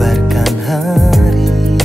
kabarkan hari.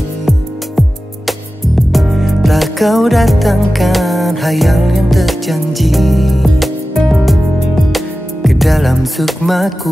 Tak kau datangkan hayal yang terjanji Ke dalam sukmaku.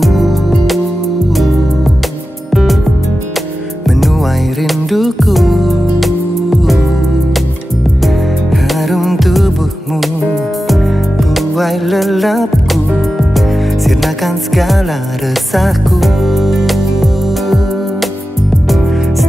Menuai rinduku. Harum tubuhmu Buai lelapku. Sirnakan segala resahku.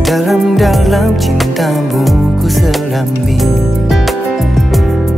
Sedalam-dalam cintamu ku selami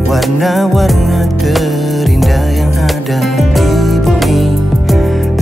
Warna-warna terindah yang ada di bumi.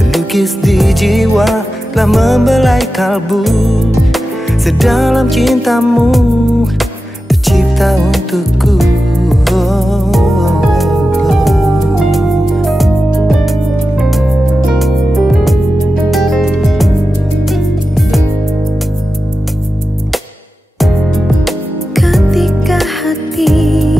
Terlukis di jiwa telah membelai kalbu. Sedalam cintamu tercipta untukku. Ketika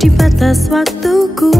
Di batas waktuku.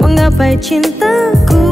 Menggapai cintaku.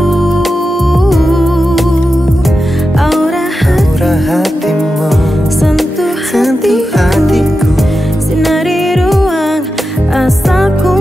Aura Aura hati hatimu. sentuh sentuh hatiku. hatiku. Sinari ruang asaku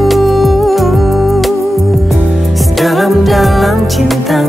Sedalam-dalam cintamu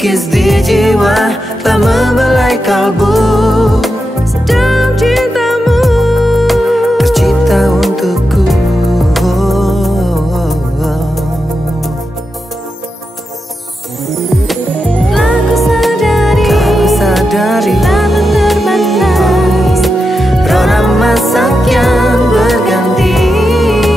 Terlukis di jiwa telah membelai kalbu Sedang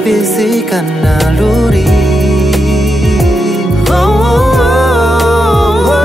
bisikan naluri. Oh, oh, oh, oh.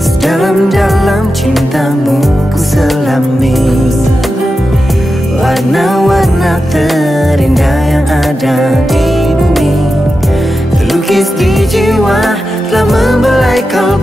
Sedalam-dalam cintamu ku selami. Warna-warna terindah yang ada di bumi. Terlukis di jiwa telah membelai kalbu